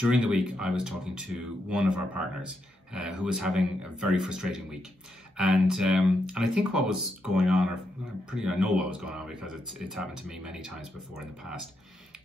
during the week, I was talking to one of our partners uh, who was having a very frustrating week. And um, and I think what was going on, or I'm pretty I know what was going on because it's it's happened to me many times before in the past.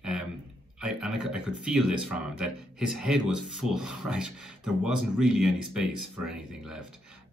Um, I, and I could, I could feel this from him that his head was full, right? There wasn't really any space for anything.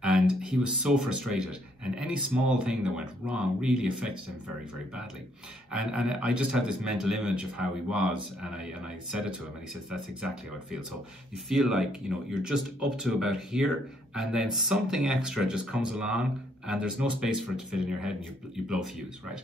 And he was so frustrated, and any small thing that went wrong really affected him very, very badly. And and I just had this mental image of how he was, and I and I said it to him, and he says that's exactly how it feels. So you feel like you know you're just up to about here, and then something extra just comes along, and there's no space for it to fit in your head, and you you blow fuse, right?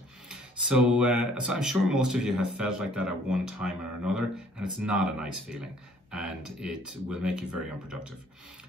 So uh, so I'm sure most of you have felt like that at one time or another, and it's not a nice feeling and it will make you very unproductive.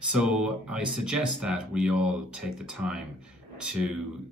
So I suggest that we all take the time to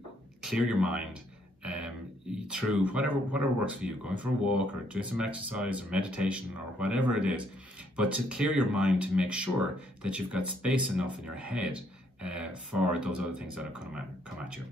clear your mind um, through whatever whatever works for you, going for a walk or doing some exercise or meditation or whatever it is, but to clear your mind to make sure that you've got space enough in your head uh, for those other things that are come at, come at you.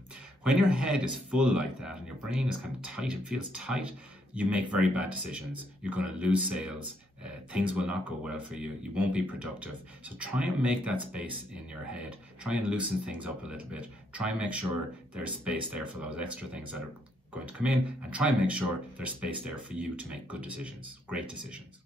When your head is full like that and your brain is kind of tight, it feels tight, you make very bad decisions. You're going to lose sales. Uh, things will not go well for you. You won't be productive. So try and make that space in your head. Try and loosen things up a little bit. Try and make sure there's space there for those extra things that are going to come in and try and make sure there's space there for you to make good decisions, great decisions.